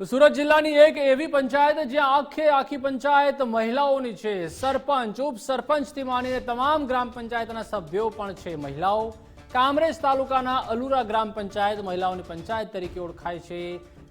તો સુરત જિલ્લાની એક એવી પંચાયત જ્યાં આખે આખી પંચાયત મહિલાઓની છે. સરપંચ, ઉપસરપંચથી માંડીને તમામ ગ્રામ પંચાયતના સભ્યો પણ છે મહિલાઓ. કામરેજ તાલુકાના અલુરા ગ્રામ પંચાયત મહિલાઓની પંચાયત તરીકે ઓળખાય છે.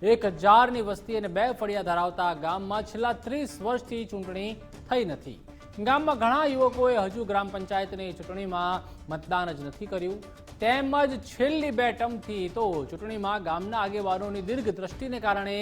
એક હજારની વસ્તી અને બે ફળિયા ધરાવતા ગામમાં છેલ્લા ત્રીસ વર્ષથી ચૂંટણી થઈ નથી. ગામમાં ઘણા યુવકોએ હજુ ગ્રામ પંચાયતની ચૂંટણીમાં મતદાન જ નથી કર્યું. તેમજ છેલ્લી બે ટર્મથી તો ચૂંટણીમાં ગામના આગેવાનોની દીર્ઘ દ્રષ્ટિને કારણે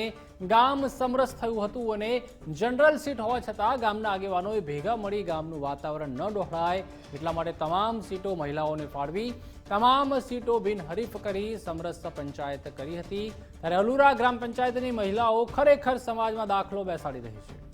ગામ સમરસ થયું હતું અને જનરલ સીટ હોવા છતાં ગામના આગેવાનોએ ભેગા મળી ગામનું વાતાવરણ ન ડહોળાય. એટલા માટે તમામ સીટો મહિલાઓને ફાળવી, તમામ સીટો બિનહરીફ કરી સમરસ પંચાયત કરી હતી. ત્યારે અલુરા ગ્રામ પંચાયતની મહિલાઓ ખરેખર સમાજમાં દાખલો બેસાડી રહી છે.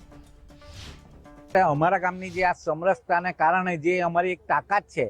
અમારા ગામની જે આ સમરસતાને કારણે જે અમારી એક તાકાત છે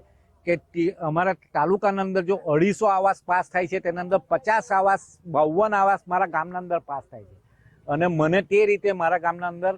કે અમારા તાલુકાના અંદર જો અઢીસો આવાસ પાસ થાય છે, તેના અંદર પચાસ આવાસ, બાવન આવાસ મારા ગામના અંદર પાસ થાય છે. અને મને તે રીતે મારા ગામના અંદર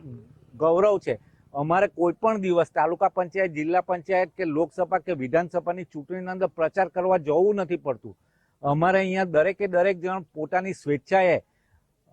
ગૌરવ છે. અમારે કોઈ પણ દિવસ તાલુકા પંચાયત, જિલ્લા પંચાયત કે લોકસભા કે વિધાનસભાની ચૂંટણીના અંદર પ્રચાર કરવા જવું નથી પડતું. અમારે અહીંયા દરેકે દરેક જણ પોતાની સ્વેચ્છાએ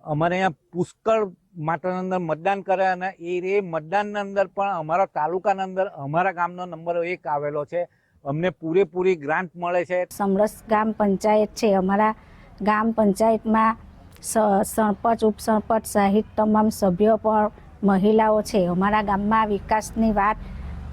અમારે અહીંયા પુષ્કળ માટેના અંદર મતદાન કરે અને એ એ મતદાનના અંદર પણ અમારા તાલુકાના અંદર અમારા ગામનો નંબર એક આવેલો છે. અમને પૂરેપૂરી ગ્રાન્ટ મળે છે. સમરસ ગામ પંચાયત છે. અમારા ગામ પંચાયતમાં સરપંચ, ઉપસરપંચ સહિત તમામ સભ્યો પણ મહિલાઓ છે. અમારા ગામમાં વિકાસની વાત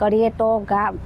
કરીએ તો ગામ,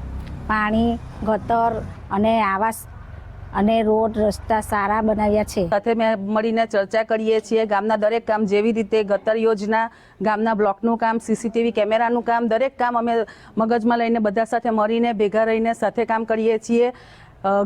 પાણી, ગટર અને આવાસ અને રોડ, રસ્તા સારા બનાવ્યા છે. સાથે મેં મળીને ચર્ચા કરીએ છીએ. ગામના દરેક કામ જેવી રીતે ગતર યોજના, ગામના બ્લોકનું કામ સીસીટીવી કેમેરાનું કામ, દરેક કામ અમે મગજમાં લઈને બધા સાથે મળીને, ભેગા રહીને સાથે કામ કરીએ છીએ.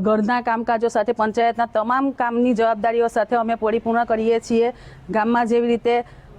ઘરના કામકાજો સાથે, પંચાયતના તમામ કામની જવાબદારીઓ સાથે અમે પરિપૂર્ણ કરીએ છીએ. ગામમાં જેવી રીતે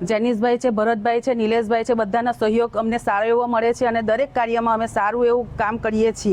જેનિસભાઈ છે, ભરતભાઈ છે, નિલેશભાઈ છે, બધાના સહયોગ અમને સારો એવો મળે છે અને દરેક કાર્યમાં અમે સારું એવું કામ કરીએ છીએ.